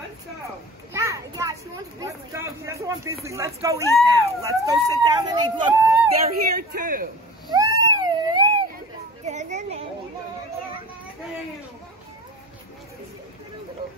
Let's go. Yeah, yeah, she wants Let's go. She doesn't want Bisley. Let's go eat now. Let's go sit down and eat. Look, they're here too.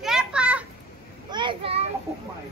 Grandpa, where's that? Oh my.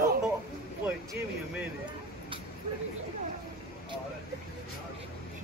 Oh, wait, give me a minute.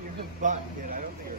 You're butt, kid. I don't think you're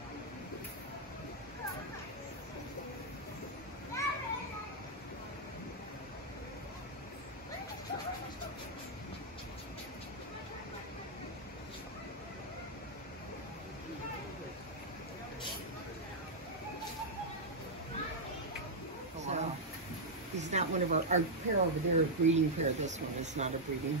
he's not one of our, our pair over there, a breeding pair. This one is not a breeding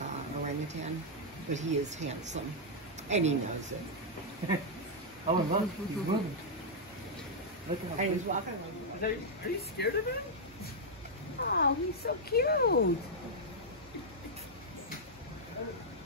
uh, orangutan, but he is handsome, and he knows it. Oh, look, he's moving. Look at And he's walking like, Are, they, are you scared of him? oh, he's so cute.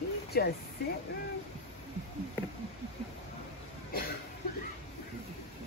He's just sitting.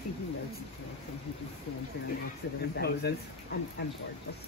See, he knows he's handsome. He just stands there and looks at And poses. I'm, I'm gorgeous.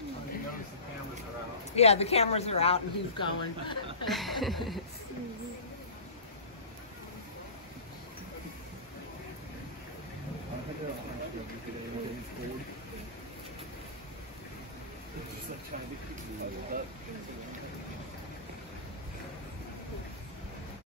Oh, he knows the cameras are out. yeah, the cameras are out and he's going.